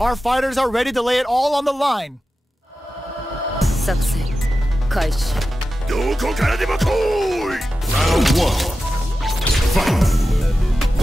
Our fighters are ready to lay it all on the line. 作戦開始どこからでも来い Round one. Fight.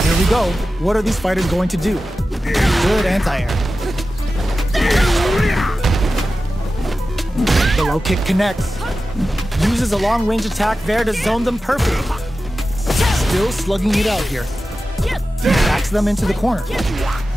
Here we go. What are these fighters going to do? Good anti-air. The low kick connects. Uses a long-range attack there to zone them perfectly. Still slugging it out here. Backs them into the corner.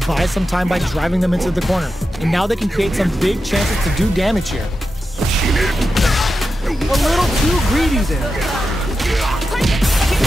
Buys some time by driving them into the corner. And now they can create some big chances to do damage here. A little too greedy there.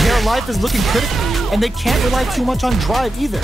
Their life is looking critical, and they can't rely too much on drive either.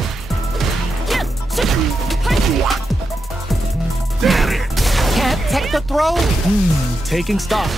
Can't tech the throw? Hmm, taking stock.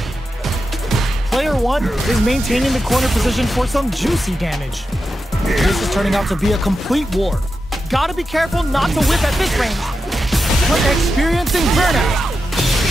Player one is maintaining the corner position for some juicy damage. This is turning out to be a complete war. Gotta be careful not to whiff at this range. But experiencing burnout.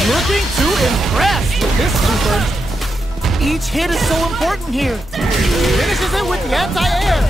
Looking to impress with this super. Each hit is so important here. Finishes it with the anti-air.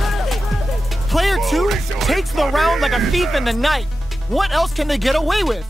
Player two takes the round like a thief in the night. What else can they get away with?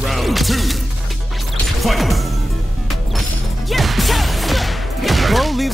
Round two. Fight.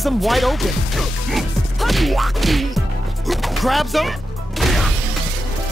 Them wide open. Grabs them.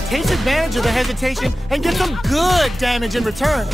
Takes advantage of the hesitation and gets some good damage in return.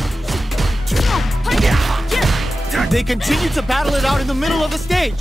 They continue to battle it out in the middle of the stage.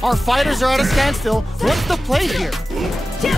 Our fighters are at a standstill. What's the play here?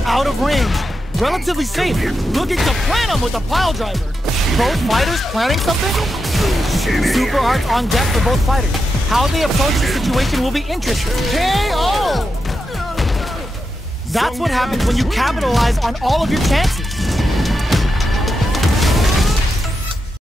Out of range. Relatively safe. Looking to plant him with a pile driver. Both fighters planning something? Super arts on deck for both fighters. How they approach the situation will be interesting. KO! That's what happens when you capitalize on all of your chances.